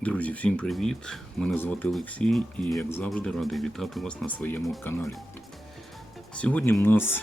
Друзі, всім привіт! Мене звати Олексій і як завжди радий вітати вас на своєму каналі. Сьогодні в нас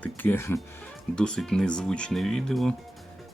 таке досить незвичне відео.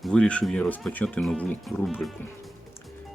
Вирішив я розпочати нову рубрику.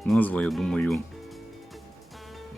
Назва, я думаю,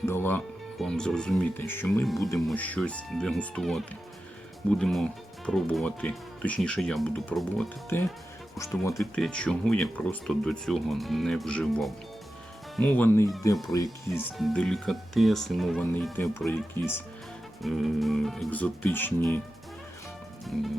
дала вам зрозуміти, що ми будемо щось дегустувати. Будемо пробувати, точніше, я буду пробувати те, куштувати те, чого я просто до цього не вживав. Мова не йде про якісь делікатеси, мова не йде про якісь е, екзотичні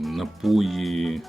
напої,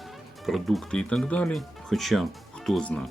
продукти і так далі. Хоча, хто зна,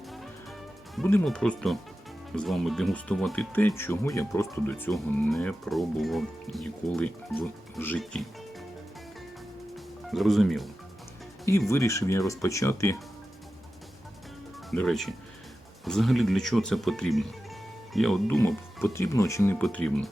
будемо просто з вами дегустувати те, чого я просто до цього не пробував ніколи в житті. Зрозуміло. І вирішив я розпочати. До речі, взагалі для чого це потрібно? Я от думав, потрібно чи не потрібно.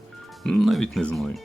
Навіть не знаю.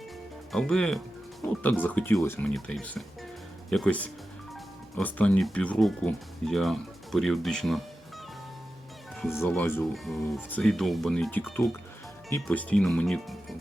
Але ну, так захотілося мені та й все. Якось останні півроку я періодично залазю е, в цей довбаний TikTok і постійно мені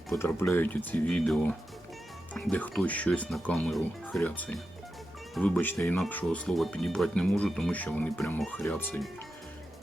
потрапляють ці відео, де хтось щось на камеру хряцає. Вибачте, інакшого слова підібрати не можу, тому що вони прямо хряцають.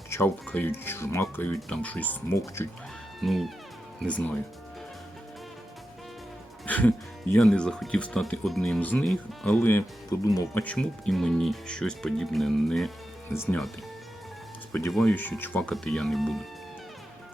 Чавкають, жмакають, там щось смокчуть. Ну, не знаю. Я не захотів стати одним з них, але подумав, а чому б і мені щось подібне не зняти. Сподіваюся, що чвакати я не буду.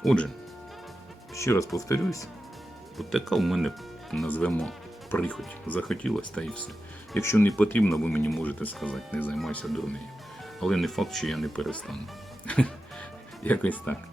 Отже, ще раз повторюсь, от така в мене назвемо прихоть. Захотілося та і все. Якщо не потрібно, ви мені можете сказати, не займайся дурнею. Але не факт, що я не перестану. Якось так.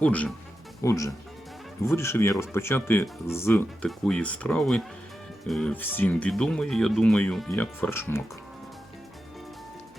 Отже, отже, вирішив я розпочати з такої страви, е, всім відомої, я думаю, як фаршмак.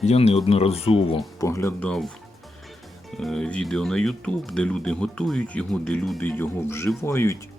Я неодноразово поглядав е, відео на YouTube, де люди готують його, де люди його вживають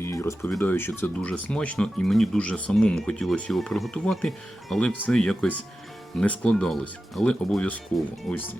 і розповідають, що це дуже смачно, і мені дуже самому хотілося його приготувати, але все якось не складалось. Але обов'язково ось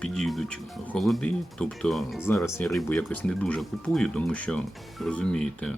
підійдуть холоди. Тобто зараз я рибу якось не дуже купую, тому що розумієте,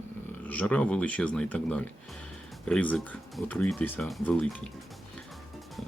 жара величезна і так далі. Ризик отруїтися великий. Е,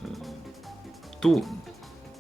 То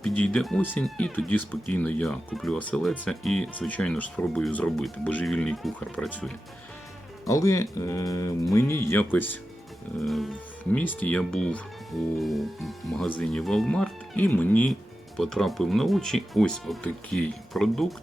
підійде осінь, і тоді спокійно я куплю оселеця і, звичайно ж, спробую зробити. Божевільний кухар працює. Але е, мені якось е, в місті я був у магазині Walmart і мені потрапив на очі ось отакий продукт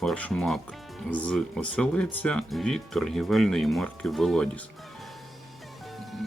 фаршмак з оселеця від торгівельної марки Veladis.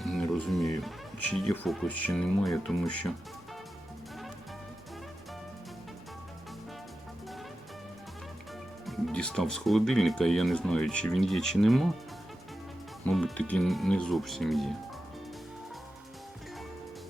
Не розумію, чи є фокус, чи немає, тому що. Дістав з холодильника, і я не знаю, чи він є, чи нема. Мабуть, таки не зовсім є.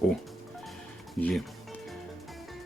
О, є.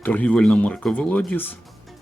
Торгівельна марка Veladis,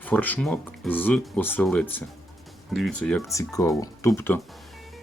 фаршмак з оселеця. Дивіться, як цікаво. Тобто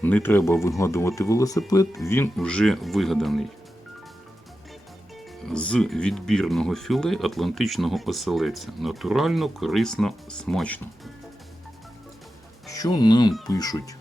не треба вигадувати велосипед, він вже вигаданий. З відбірного філе атлантичного оселеця. Натурально, корисно, смачно. Що нам пишуть?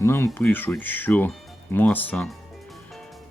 Нам пишуть, що маса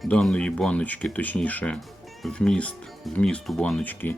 даної баночки, точніше, вміст, вміст у баночки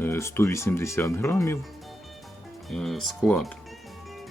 е, 180 грамів. Е, Склад.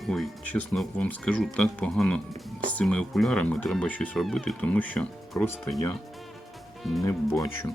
Ой, чесно вам скажу, так погано з цими окулярами треба щось робити, тому що просто я не бачу.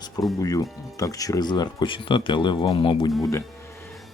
Спробую так через верх почитати, але вам, мабуть, буде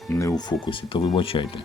не у фокусі, то вибачайте.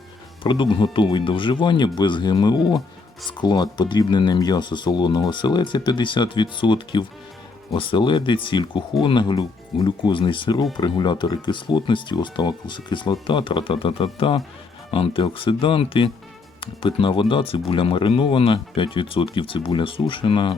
Продукт готовий до вживання без ГМО, склад подрібнене м'ясо солоного оселеця 50%, оселедець, сіль кухона, глюкозний сироп, регулятори кислотності, остава кислота, тра-та-та-та-та, антиоксиданти, питна вода, цибуля маринована, 5% цибуля сушена,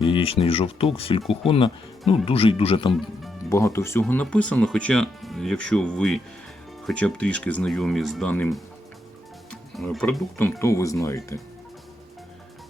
яєчний жовток, сіль кухонна. Ну, дуже і дуже там багато всього написано. Хоча, якщо ви хоча б трішки знайомі з даним е, продуктом, то ви знаєте.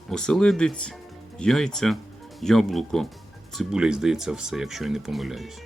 оселедець, яйця, яблуко, цибуля і здається все, якщо я не помиляюсь.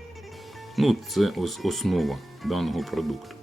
Ну, це ос- основа даного продукту.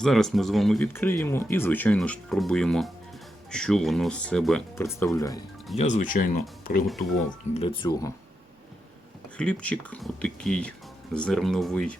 Зараз ми з вами відкриємо і, звичайно ж, спробуємо, що воно з себе представляє. Я, звичайно, приготував для цього хлібчик, отакий зерновий,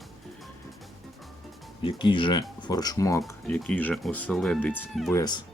який же фаршмак, який же оселедець без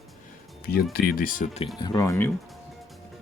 50 грамів.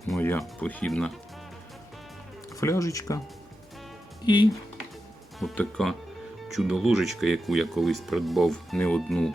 Моя похідна фляжечка. І отака чудо-ложечка, яку я колись придбав не одну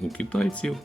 у китайців.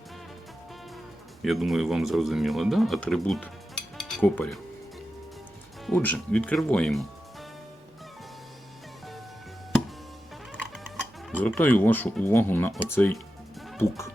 Я думаю, вам зрозуміло, да? Атрибут копаря. Отже, відкриваємо. Звертаю вашу увагу на оцей пук.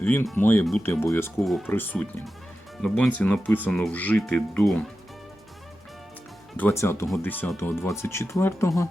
Він має бути обов'язково присутнім. На банці написано вжити до 20.10.24,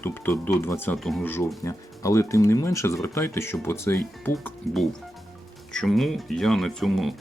тобто до 20 жовтня. Але тим не менше звертайте, щоб оцей пук був. Чому я на цьому е,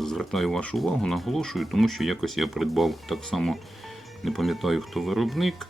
звертаю вашу увагу, наголошую, тому що якось я придбав так само, не пам'ятаю хто виробник,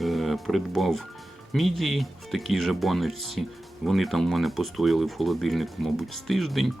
е, придбав мідії в такій же баночці. Вони там в мене постояли в холодильнику, мабуть, з тиждень.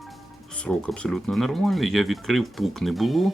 Срок абсолютно нормальний. Я відкрив, пук не було.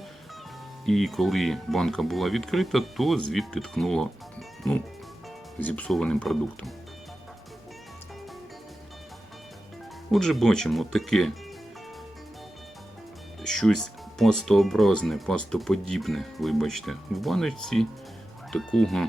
І коли банка була відкрита, то звідти ткнуло ну, зіпсованим продуктом. Отже, бачимо таке щось пастообразне, пастоподібне, вибачте, в баночці такого,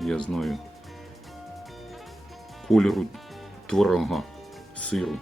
я знаю, кольору творога, сиру.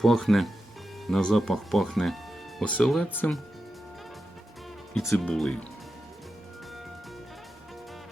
Пахне, на запах пахне оселедцем і цибулею.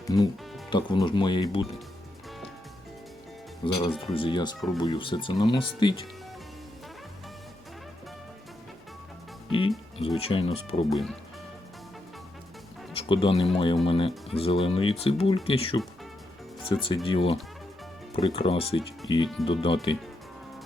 Ну, так воно ж має і бути. Зараз, друзі, я спробую все це намостити. І, звичайно, спробуємо. Шкода, немає в мене зеленої цибульки, щоб все це діло прикрасити і додати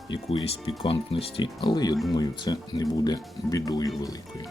якоїсь пікантності, але я думаю, це не буде бідою великою.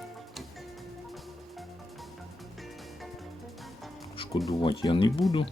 Шкодувати я не буду,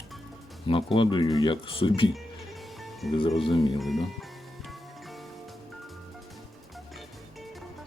накладую як собі. Ви зрозуміли, да?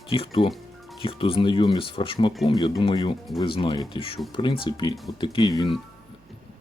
Ті, хто, ті, хто знайомі з фаршмаком, я думаю, ви знаєте, що в принципі отакий він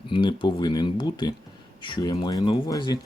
не повинен бути. Що я маю на увазі?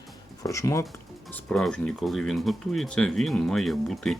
Фаршмак справжній, коли він готується, він має бути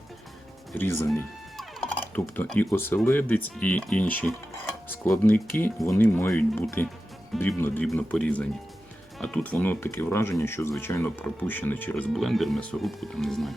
різаний. Тобто і оселедець, і інші складники вони мають бути дрібно-дрібно порізані. А тут воно таке враження, що звичайно пропущене через блендер, м'ясорубку, там не знаю.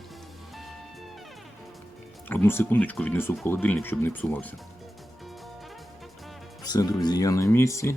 Одну секундочку віднесу в холодильник, щоб не псувався. Все, друзі, я на місці.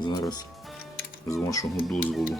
Зараз з вашого дозволу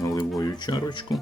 наливаю чарочку.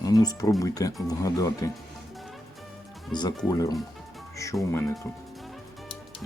Ну спробуйте вгадати за кольором, що в мене тут.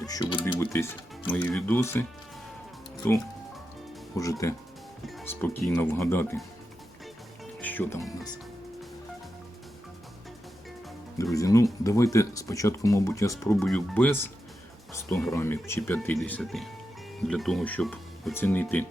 Якщо ви дивитесь мої відоси, то можете спокійно вгадати, що там у нас. Друзі, ну давайте спочатку, мабуть, я спробую без 100 грамів чи 50 для того, щоб оцінити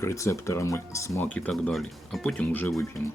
рецепторами смак і так далі. А потім вже вип'ємо.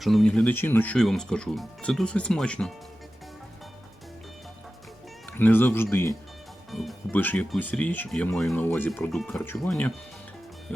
Шановні глядачі, ну що я вам скажу? Це досить смачно. Не завжди купиш якусь річ, я маю на увазі продукт харчування, е,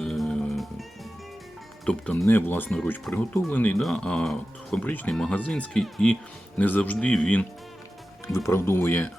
тобто не власноруч приготовлений, да, а фабричний, магазинський, і не завжди він виправдовує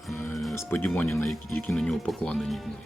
е, сподівання, на які, на нього покладені були.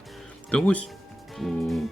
Та ось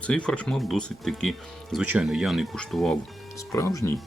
цей фаршмак досить таки, звичайно, я не куштував справжній,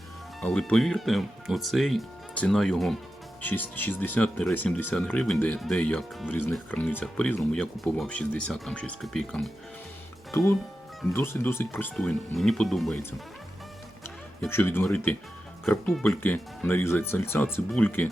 але повірте, оцей ціна його 60-70 гривень, де, де як в різних крамницях по-різному, я купував 60 там щось копійками, то досить-досить пристойно. Мені подобається. Якщо відварити картопельки, нарізати сальця, цибульки,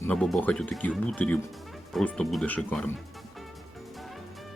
набабахати отаких бутерів, просто буде шикарно.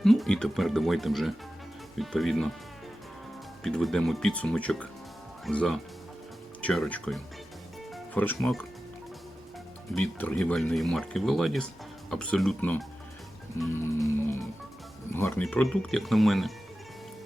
Ну і тепер давайте вже відповідно підведемо підсумочок за чарочкою. Фаршмак від торгівельної марки Веладіс. Абсолютно м, гарний продукт, як на мене.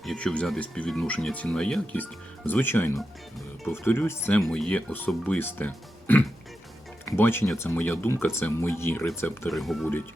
Якщо взяти співвідношення ціна якість, звичайно, е, повторюсь, це моє особисте бачення, це моя думка, це мої рецептори говорять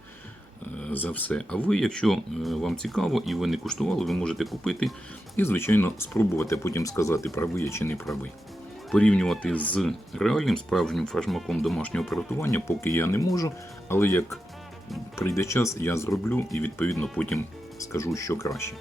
е, за все. А ви, якщо е, вам цікаво і ви не куштували, ви можете купити і, звичайно, спробувати потім сказати, правий я чи не правий. Порівнювати з реальним справжнім фрашмаком домашнього приготування поки я не можу, але як прийде час, я зроблю і відповідно потім скажу, що краще.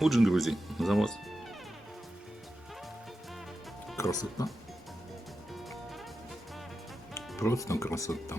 Отже, друзі, за вас. Красота. Просто красота.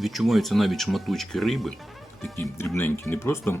Відчуваються навіть шматочки риби, такі дрібненькі, не просто,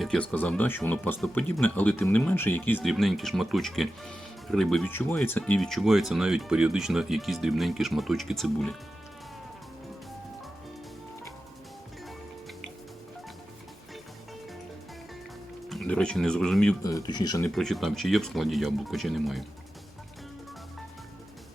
як я сказав, да, що воно пастоподібне, але тим не менше якісь дрібненькі шматочки риби відчуваються і відчуваються навіть періодично якісь дрібненькі шматочки цибулі. До речі, не зрозумів, е, точніше не прочитав, чи є в складі яблуко, чи немає.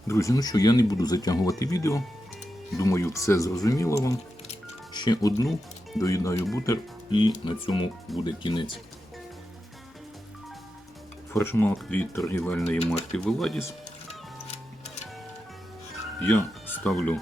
Друзі, ну що, я не буду затягувати відео. Думаю, все зрозуміло вам. Ще одну доїдаю бутер і на цьому буде кінець. Фаршмак від торгівельної марки Веладіс. Я ставлю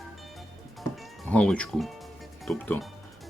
галочку, тобто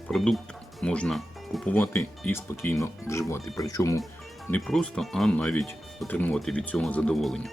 продукт можна купувати і спокійно вживати. Причому не просто, а навіть отримувати від цього задоволення.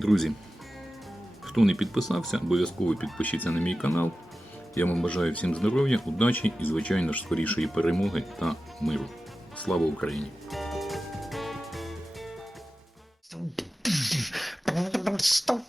Друзі, хто не підписався, обов'язково підпишіться на мій канал. Я вам бажаю всім здоров'я, удачі і, звичайно ж, скорішої перемоги та миру. Слава Україні! Stop.